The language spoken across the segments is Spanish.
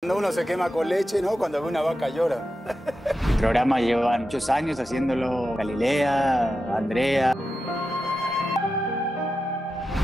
Cuando uno se quema con leche, ¿no? Cuando ve una vaca llora. El programa lleva muchos años haciéndolo Galilea, Andrea.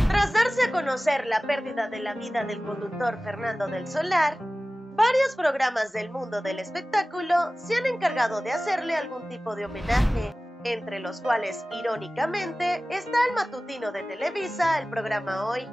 Tras darse a conocer la pérdida de la vida del conductor Fernando del Solar, varios programas del mundo del espectáculo se han encargado de hacerle algún tipo de homenaje, entre los cuales, irónicamente, está el matutino de Televisa, el programa Hoy,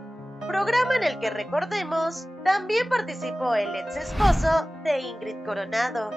programa en el que recordemos, también participó el ex esposo de Ingrid Coronado,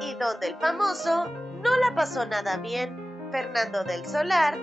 y donde el famoso no la pasó nada bien, Fernando del Solar,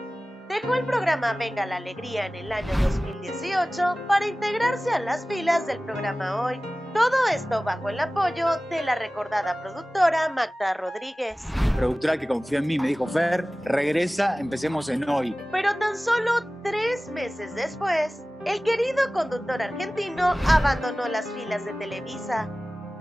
dejó el programa Venga la Alegría en el año 2018 para integrarse a las filas del programa Hoy. Todo esto bajo el apoyo de la recordada productora Magda Rodríguez. Productora que confió en mí me dijo, Fer, regresa, empecemos en hoy. Pero tan solo tres meses después, el querido conductor argentino abandonó las filas de Televisa.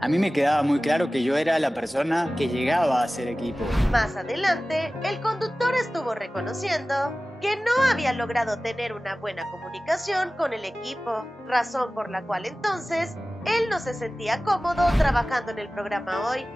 A mí me quedaba muy claro que yo era la persona que llegaba a ser equipo. Más adelante, el conductor estuvo reconociendo que no había logrado tener una buena comunicación con el equipo, razón por la cual entonces él no se sentía cómodo trabajando en el programa hoy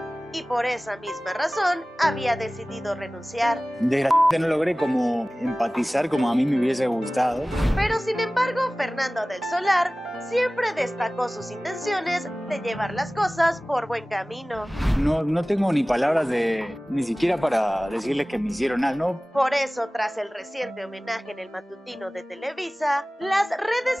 y por esa misma razón había decidido renunciar. Desgraciadamente no logré como empatizar como a mí me hubiese gustado. Pero sin embargo, Fernando del Solar siempre destacó sus intenciones de llevar las cosas por buen camino. No, no tengo ni palabras de, ni siquiera para decirle que me hicieron algo, Por eso, tras el reciente homenaje en el matutino de Televisa, las redes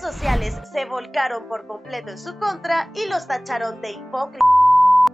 sociales se volcaron por completo en su contra y los tacharon de hipócritas.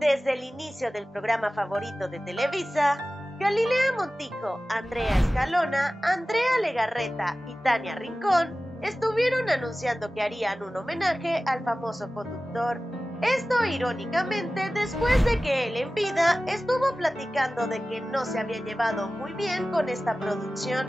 Desde el inicio del programa favorito de Televisa, Galilea Montijo, Andrea Escalona, Andrea Legarreta y Tania Rincón estuvieron anunciando que harían un homenaje al famoso conductor. Esto irónicamente después de que él en vida estuvo platicando de que no se había llevado muy bien con esta producción,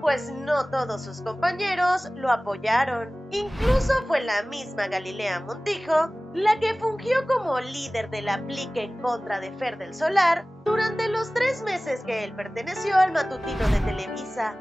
pues no todos sus compañeros lo apoyaron. Incluso fue la misma Galilea Montijo la que fungió como líder del aplique en contra de Fer del Solar durante los tres meses que él perteneció al matutino de Televisa.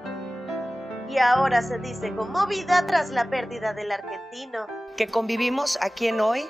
Y ahora se dice conmovida tras la pérdida del argentino. que convivimos aquí en hoy,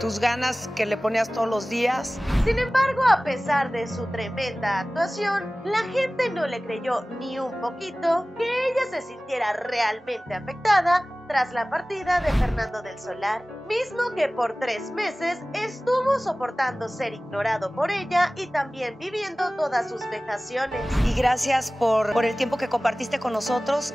tus ganas que le ponías todos los días. Sin embargo, a pesar de su tremenda actuación, la gente no le creyó ni un poquito que ella se sintiera realmente afectada tras la partida de Fernando del Solar, mismo que por tres meses estuvo soportando ser ignorado por ella y también viviendo todas sus vejaciones. Y gracias por, por el tiempo que compartiste con nosotros,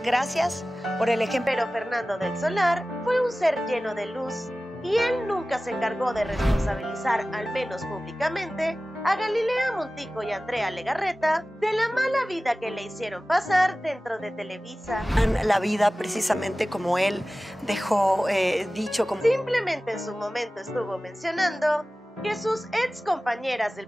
gracias por el ejemplo. Pero Fernando del Solar fue un ser lleno de luz y él nunca se encargó de responsabilizar, al menos públicamente, a Galilea Montijo y Andrea Legarreta de la mala vida que le hicieron pasar dentro de Televisa. la vida precisamente como él dejó eh, dicho como Simplemente en su momento estuvo mencionando que sus ex compañeras del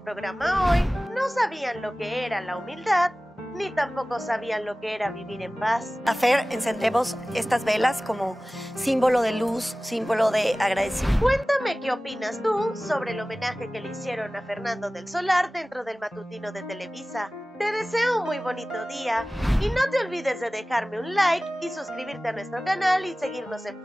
programa hoy no sabían lo que era la humildad ni tampoco sabían lo que era vivir en paz. a Fer encendemos estas velas como símbolo de luz, símbolo de agradecimiento. Cuéntame qué opinas tú sobre el homenaje que le hicieron a Fernando del Solar dentro del matutino de Televisa. Te deseo un muy bonito día y no te olvides de dejarme un like y suscribirte a nuestro canal y seguirnos en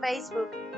Facebook.